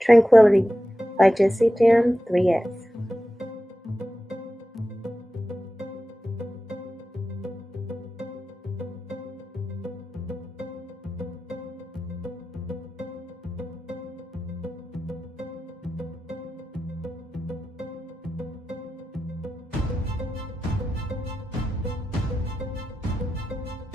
Tranquility by Jessie Jam 3S.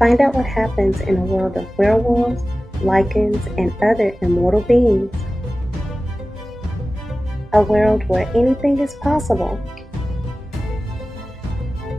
Find out what happens in a world of werewolves, lycans, and other immortal beings. A world where anything is possible.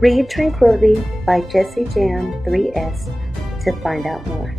Read Tranquility by Jessie Jam 3S to find out more.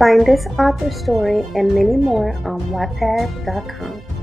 Find this author story and many more on Wattpad.com.